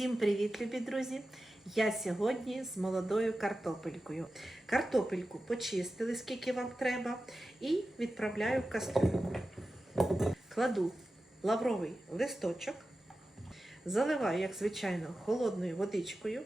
Всім привіт, любі друзі! Я сьогодні з молодою картопелькою. Картопельку почистили, скільки вам треба, і відправляю в кастрюлю. Кладу лавровий листочок, заливаю, як звичайно, холодною водичкою,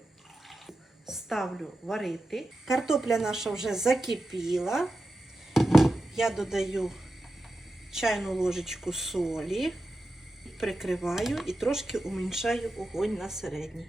ставлю варити. Картопля наша вже закипіла. Я додаю чайну ложечку солі прикриваю і трошки уменьшаю огонь на середній.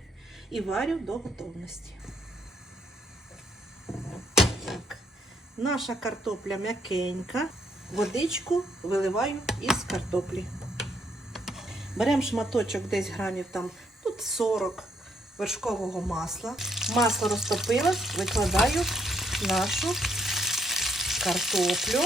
І варю до готовності. Так. Наша картопля м'якенька. Водичку виливаю із картоплі. Беремо шматочок десь грамів там тут 40 вершкового масла. Масло розтопилось, викладаю нашу картоплю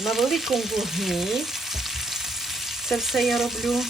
на великому вогні. Це все я роблю.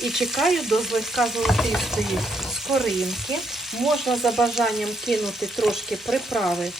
І чекаю до злегка золотистої скоринки. Можна за бажанням кинути трошки приправи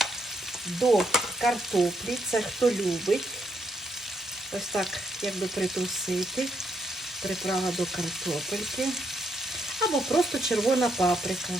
до картоплі. Це хто любить. Ось так, якби притрусити. Приправа до картопельки. Або просто червона паприка.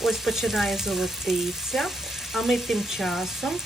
Ось починає золотитися. А ми тим часом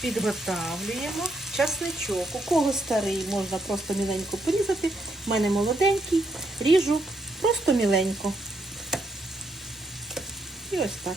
підготавлюємо часничок. У кого старий, можна просто міленько порізати. У мене молоденький, ріжу просто міленько. І ось так.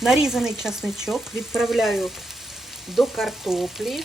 Нарізаний часничок відправляю до картоплі,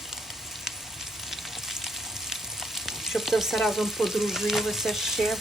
щоб це все разом подружилося ще.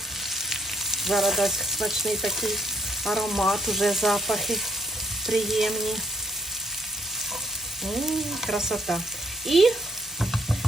Зараз дасть смачний такий аромат, уже запахи приємні. Красота. І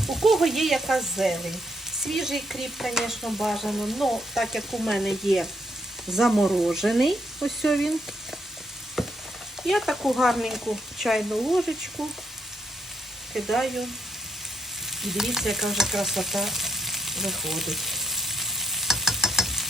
у кого є якась зелень. Свіжий кріп, звісно, бажано, але так як у мене є заморожений, ось він, я таку гарненьку чайну ложечку кидаю. І дивіться, яка вже красота виходить.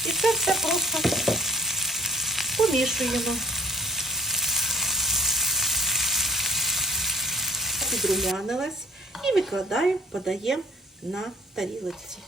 І це все просто помішуємо. Підрумянилась і викладаємо, подаємо на тарілочці.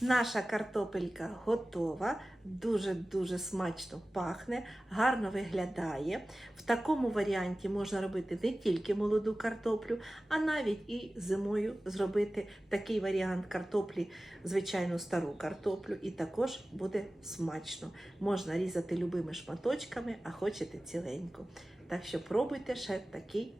Наша картопелька готова, дуже-дуже смачно пахне, гарно виглядає. В такому варіанті можна робити не тільки молоду картоплю, а навіть і зимою зробити такий варіант картоплі, звичайну стару картоплю, і також буде смачно. Можна різати любими шматочками, а хочете ціленько. Так що пробуйте ще такий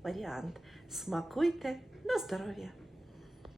варіант. Смакуйте на здоров'я!